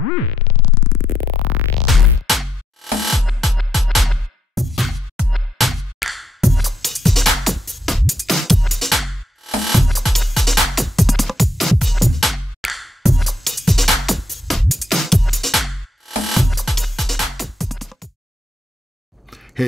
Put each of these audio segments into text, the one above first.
Hey,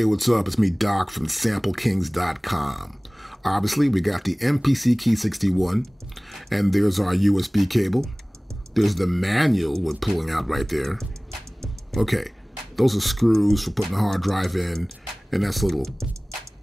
what's up? It's me, Doc from SampleKings.com. Obviously, we got the MPC Key 61, and there's our USB cable. There's the manual with pulling out right there. Okay, those are screws for putting the hard drive in, and that's a little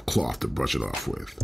cloth to brush it off with.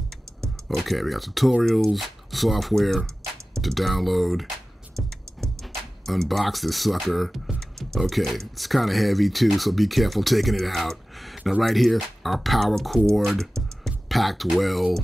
Okay, we got tutorials, software to download, unbox this sucker. Okay, it's kind of heavy too, so be careful taking it out. Now right here, our power cord packed well.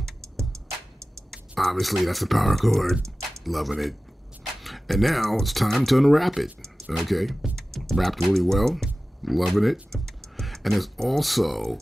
Obviously, that's the power cord. Loving it. And now it's time to unwrap it. Okay, wrapped really well. Loving it. And there's also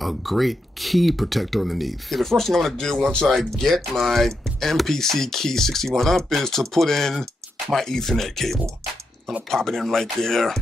a great key protector underneath. Okay, the first thing I'm gonna do once I get my MPC Key 61 up is to put in my ethernet cable. I'm gonna pop it in right there.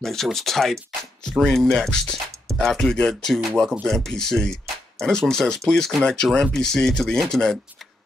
Make sure it's tight. Screen next after you get to Welcome to MPC. And this one says, please connect your MPC to the internet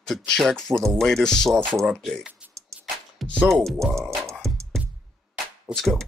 to check for the latest software update. So, uh, let's go.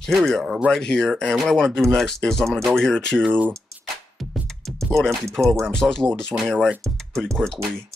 So here we are, right here. And what I want to do next is I'm going to go here to load empty program. So let's load this one here right pretty quickly.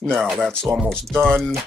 Now that's almost done.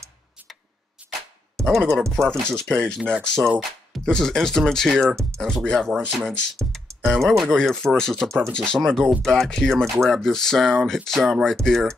I want to go to preferences page next. So this is instruments here, and so we have our instruments. And what I want to go here first is the preferences. So I'm going to go back here. I'm going to grab this sound, hit sound right there.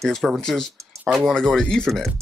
Here's preferences. I want to go to Ethernet.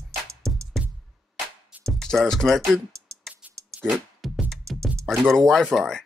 Status connected. Good. I can go to Wi-Fi.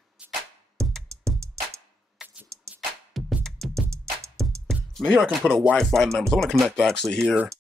Now here I can put a Wi-Fi number. So I want to connect actually here.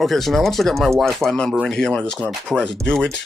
Okay, so now once I got my Wi-Fi number in here, I'm just going to press do it.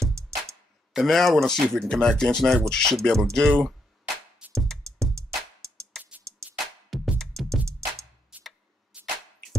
And now we're going to see if we can connect the internet, which you should be able to do.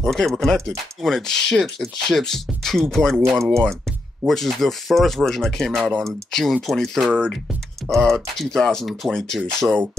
Okay, we're connected. When it ships, it ships 2.11, which is the first version that came out on June 23rd, uh, 2022. So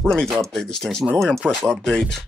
we're gonna need to update this thing. So I'm gonna go ahead and press update.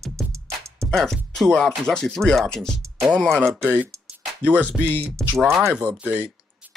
I have two options, actually three options. Online update, USB drive update,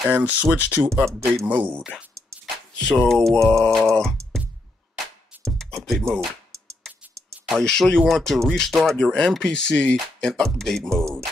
and switch to update mode. So, uh, update mode. Are you sure you want to restart your MPC in update mode?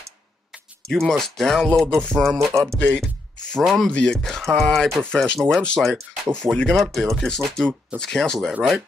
You must download the firmware update from the Akai professional website before you can update. Okay, so let's do, let's cancel that, right?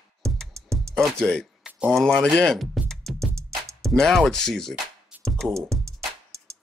Update, online again. Now it sees it. Cool.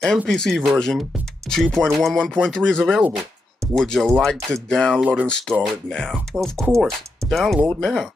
MPC version 2.11.3 is available. Would you like to download and install it now? Of course, download now.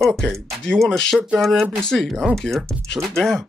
Okay, do you want to shut down your MPC? I don't care. Shut it down.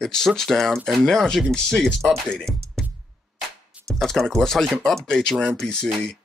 It shuts down, and now as you can see, it's updating. That's kind of cool. That's how you can update your MPC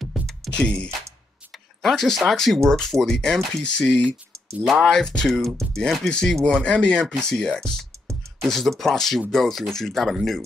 key. This actually works for the MPC Live 2, the MPC 1, and the MPC X. This is the process you would go through if you've got them new.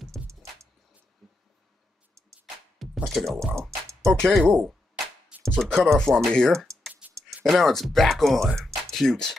That's taking a while. Okay, oh. So cut off on me here. And now it's back on. Cute.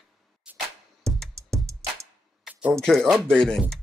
Okay, updating.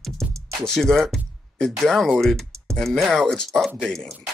We'll see that? It downloaded and now it's updating.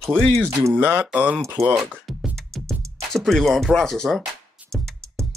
Please do not unplug. It's a pretty long process, huh?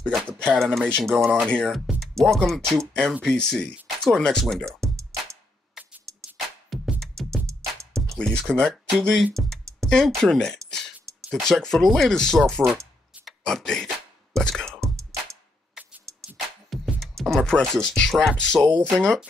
We got the pad animation going on here. Welcome to MPC. Let's go to next window. Please connect to the internet to check for the latest software update. Let's go. I'm gonna press this trap soul thing up.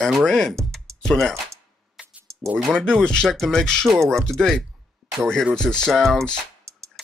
And we're in. So now, what we wanna do is check to make sure we're up to date. Go here to it says sounds.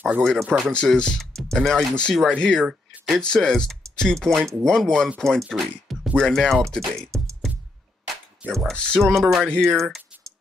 I'll go here to preferences. And now you can see right here, it says 2.11.3. We are now up to date. We have our serial number right here,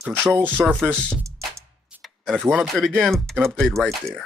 control surface. And if you want to update again, you can update right there.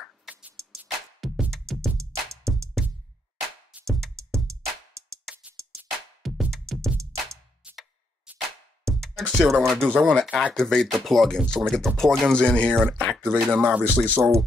Next here, what I want to do is I want to activate the plugins. So I'm going to get the plugins in here and activate them, obviously. So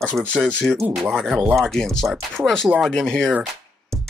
that's what it says here. Ooh, log, I got to log in. So I press log in here,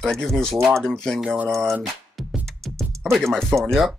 and it gives me this login thing going on. I'm going to get my phone. Yep.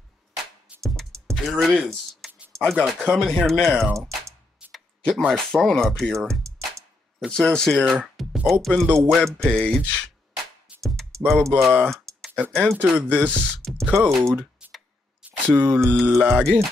Here it is. I've got to come in here now, get my phone up here. It says here, open the web page, blah, blah, blah, and enter this code to log in.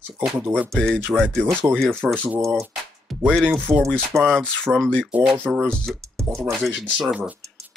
So open the web page right there. Let's go here first of all. Waiting for response from the authoriz authorization server.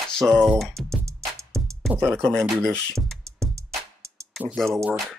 So I'll try to come in and do this. If that'll work.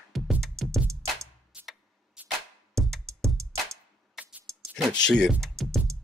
Can't see it.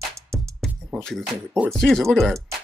I want to see the thing. Oh, it sees it. Look at that.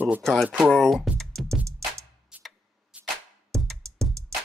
Little Kai Pro.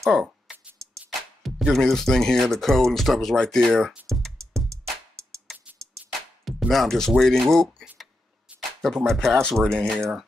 Oh. Gives me this thing here. The code and stuff is right there. Now I'm just waiting. Whoop. Gotta put my password in here.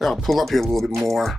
I'll pull up here a little bit more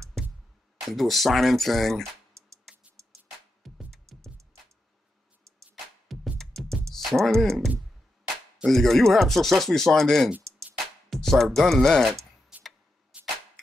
and do a sign in thing. Sign in. There you go. You have successfully signed in. So I've done that.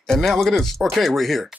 And now look at this. Okay, we're here.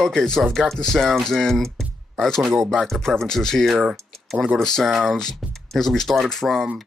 Okay, so I've got the sounds in. I just want to go back to preferences here. I want to go to sounds. Here's where we started from.